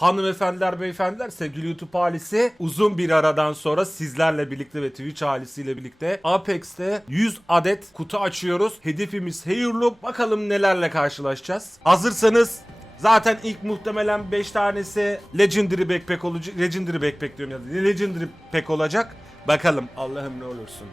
Hanımefendiler, beyefendiler, sevgili YouTube ailesi uzun bir aradan sonra sizlerle birlikte ve Twitch ailesiyle birlikte Apex'te 100 adet kutu açıyoruz. Hedefimiz hayırlı. Bakalım nelerle karşılaşacağız. Hazırsanız Zaten ilk muhtemelen 5 tanesi Legendary Backpack olacak. Legendary Backpack diyorum ya. Legendary Pack olacak. Bakalım. Allah'ım ne olursun.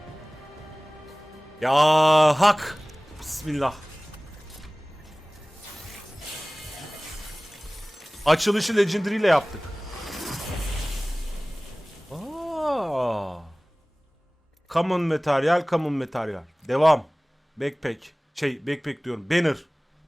Ya hak. Bismillah. Açılışı Legendary ile yaptık. Aa. Common materyal, common materyal. Devam. Backpack. Şey, backpack diyorum. Banner.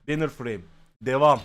Banner frame. Devam.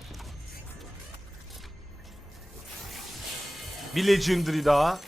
Bir legendary daha.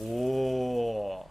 Oo.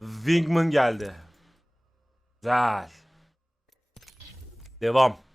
Wingman geldi. Güzel. Devam.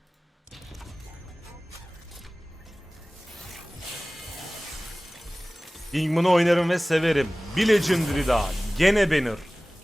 Wingman'ı oynarım ve severim. Bir legendary daha. Gene banner.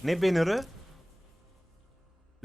Ne banner'ı?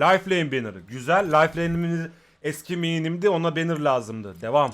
Lifeline banner'ı. Güzel. Lifeline'imiz eski main'imdi. Ona banner lazımdı. Devam.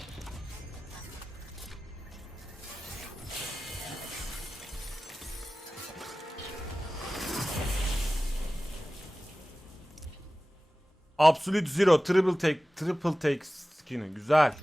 Absolute Zero Triple Take Triple Take skin'i güzel.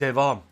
Devam.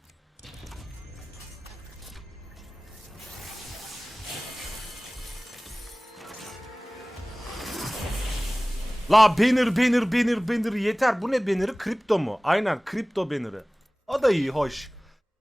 La banner banner banner banner yeter. Bu ne banner'ı? Kripto mu? Aynen kripto banner'ı. O da iyi hoş.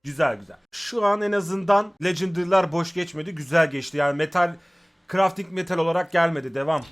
Güzel güzel. Şu an en azından Legendary'ler boş geçmedi. Güzel geçti. Yani metal crafting metal olarak gelmedi. Devam.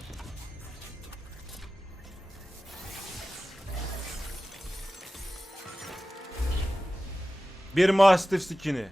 Bir Master skin'i.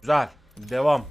Güzel. Devam.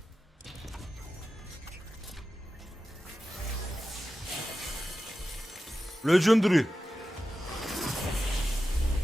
Legendary.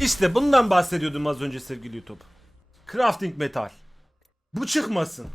İşte bundan bahsediyordum az önce sevgili YouTube. Crafting metal. Bu çıkmasın.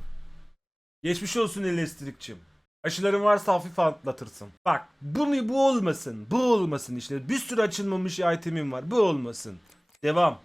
Geçmiş olsun elektrikçim. Aşıların varsa hafif atlatırsın. Bak bunu bu olmasın. Bu olmasın işte. Bir sürü açılmamış itemim var. Bu olmasın. Devam.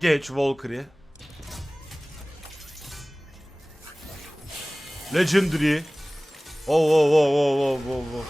Geç Valkyrie. Legendary. Oh oh oh oh oh oh oh.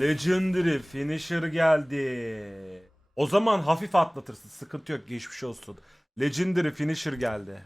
Legendary finisher geldi. O zaman hafif atlatırsın. Sıkıntı yok. Geçmiş olsun. Legendary finisher geldi.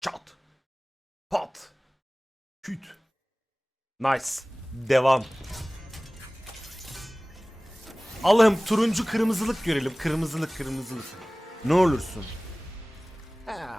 Çat. Pat. Küt. Nice. Devam. Allah'ım turuncu kırmızılık görelim. Kırmızılık kırmızılık. Ne olursun.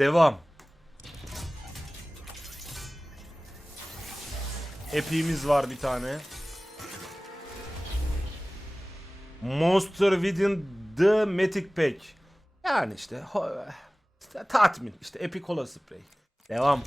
Devam. Epimiz var bir tane. Monster Within the Mythic Pack. Yani işte tatmin. İşte Epic Cola Spray. Devam.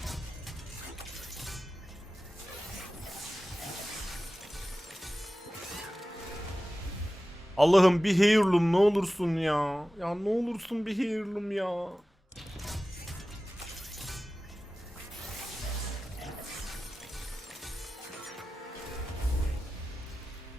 Allah'ım bir heirloom ne olursun ya. Ya ne olursun bir heirloom ya.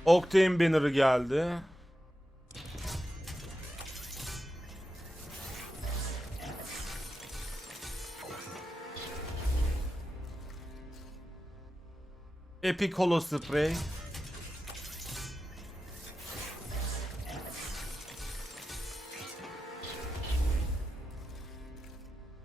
Octane banner'ı geldi. Epic Holo Spray.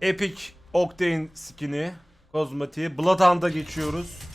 Epic Octane skin'i. Kozmetiği. Bloodhound'a geçiyoruz.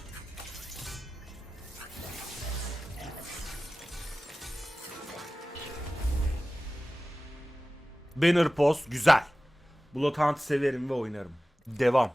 Banner post güzel. Bloodhound severim ve oynarım. Devam.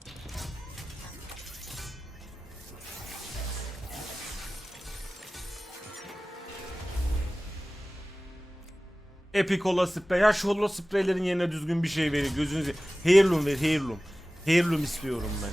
Epic Ola Sprey. Ya şu Ola Sprey'lerin yerine düzgün bir şey verin. Gözünüzü. Heirloom ver Heirloom. Heirloom istiyorum ben.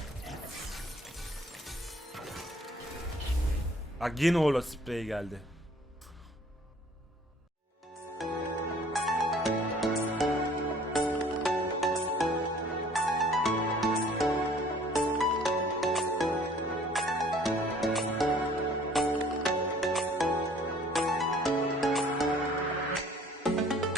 Bak yine Ola Sprey geldi.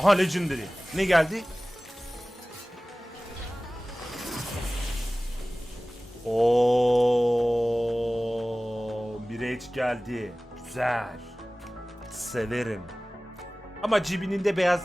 Aha Legendary. Ne geldi? Oo, bir Rage geldi. Güzel. Severim. Ama cibinin de beyaz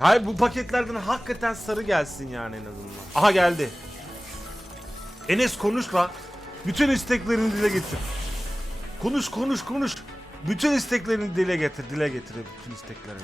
Hayır bu paketlerden hakikaten sarı gelsin yani en azından. Aha geldi. Enes konuş la. Bütün isteklerini dile getir. Konuş konuş konuş. Bütün isteklerini dile getir. Dile getir bütün isteklerini.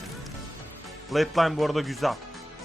Flatline bu arada güzel.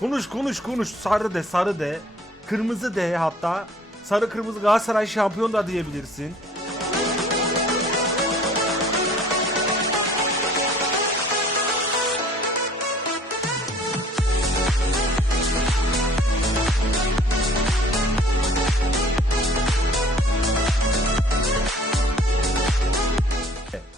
Konuş konuş konuş. Sarı de sarı de. Kırmızı de hatta. Sarı kırmızı Galatasaray şampiyon da diyebilirsin.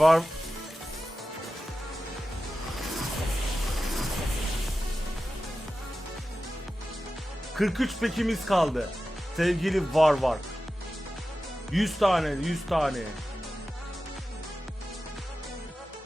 Var... ...43 pekimiz kaldı. Sevgili var var. 100 tane, 100 tane.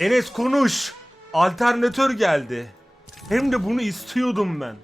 Enes konuş. Alternatör geldi. Hem de bunu istiyordum ben.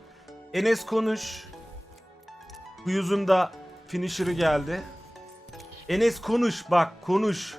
Enes konuş. Huyuz'un da finisher'ı geldi. Enes konuş bak konuş.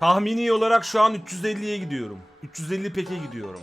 Tahmini olarak şu an 350'ye gidiyorum. 350 peke gidiyorum.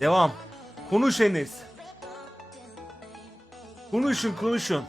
Devam. Konuş Enes. Konuşun konuşun.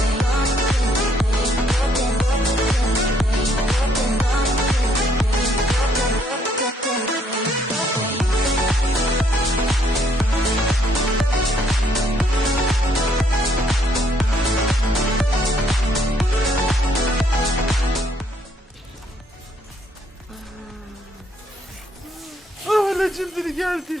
Ah legendary geldi.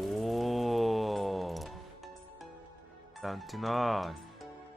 Oo. Sentinel.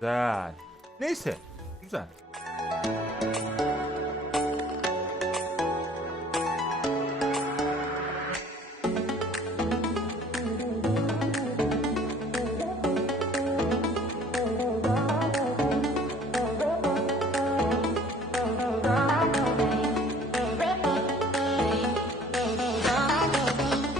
Güzel. Neyse. Güzel.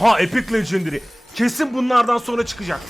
Oha Epic Legendary. Kesin bunlardan sonra çıkacak.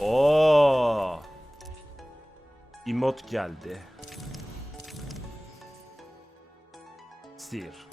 Oo. Emot geldi. Steer.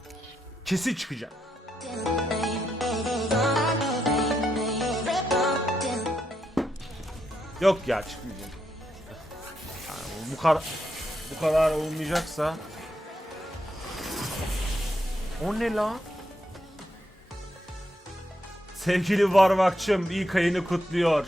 Kesin çıkacak. Yok ya çıkmayacak. Yani bu kadar bu kadar olmayacaksa O ne lan? Sevgili Varvakçım ilk ayını kutluyor.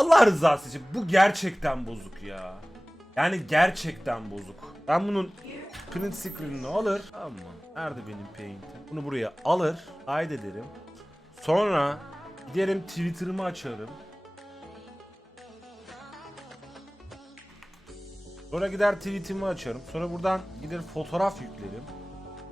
Allah rızası için bu gerçekten bozuk ya. Yani gerçekten bozuk. Ben bunun print screen'ini alır. Tamam mı? Nerede benim paint'im? Bunu buraya alır. Kaydederim. Sonra giderim Twitter'ımı açarım. Sonra gider tweetimi açarım. Sonra buradan gider fotoğraf yüklerim.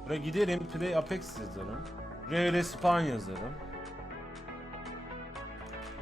Sonra giderim Play Apex yazarım. RL Spawn yazarım.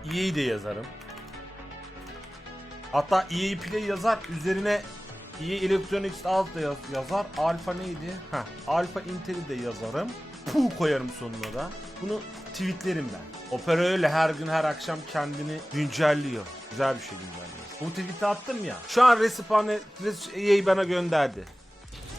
EA'yi de yazarım. Hatta EA Play yazar üzerine EA Electronics Alt da yaz- yazar. Alpha neydi? Ha, Alpha Intel'i de yazarım. Pu koyarım sonuna da. Bunu tweetlerim ben. Opera öyle her gün her akşam kendini güncelliyor. Güzel bir şey güncelliyor. Bu tweet'i attım ya. Şu an Respawn Res- EA bana gönderdi.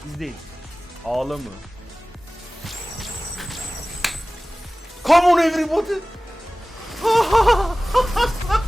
İzleyin. Ağla mı? Come on everybody.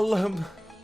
Allah'ım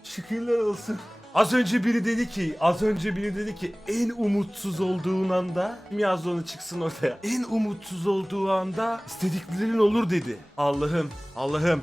şükürler olsun. Az önce biri dedi ki, az önce biri dedi ki en umutsuz olduğun anda kim onu çıksın ortaya. En umutsuz olduğu anda istediklerin olur dedi. Allah'ım, Allah'ım.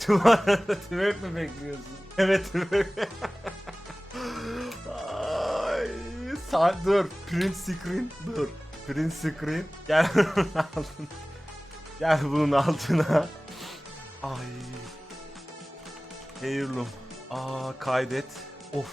Tüvek mi bekliyorsun? Evet tüvek. Ay, sa- dur. Print screen dur. Print screen. Gel bunun altına. Gel bunun altına. Ay. Heirloom. Aa kaydet. Of.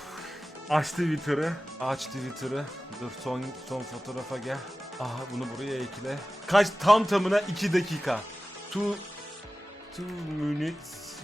Aç Twitter'ı. Aç Twitter'ı. Dur son son fotoğrafa gel. Aha bunu buraya ekle. Kaç tam tamına 2 dakika. 2 2 minutes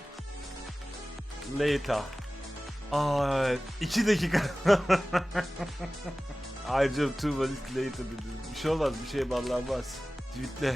later. Aa 2 dakika. Ayrıca 2 minutes later dedi. Bir şey olmaz bir şey bağlanmaz. Tweetle.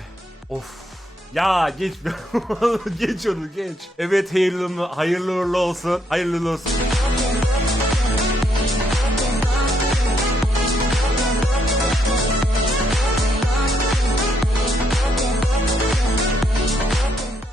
Of. Ya geç geç onu geç. Evet hayırlı hayırlı uğurlu olsun. Hayırlı olsun.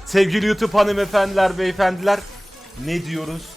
Sevgili YouTube hanımefendiler, beyefendiler ne diyoruz?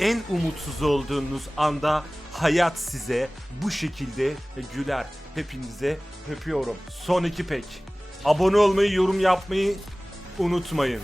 En umutsuz olduğunuz anda hayat size bu şekilde güler. Hepinize öpüyorum. Son iki pek. Abone olmayı, yorum yapmayı unutmayın.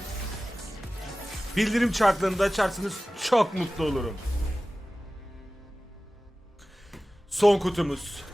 Bildirim çarklarını da açarsanız çok mutlu olurum. Son kutumuz.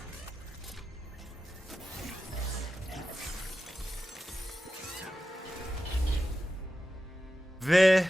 Ve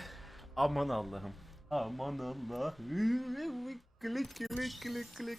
aman Allah'ım. Aman Allah'ım. Klik klik klik klik.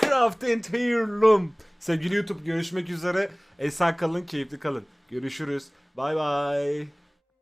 Craft and Heirloom. Sevgili YouTube görüşmek üzere. Esen kalın, keyifli kalın. Görüşürüz. Bay bay.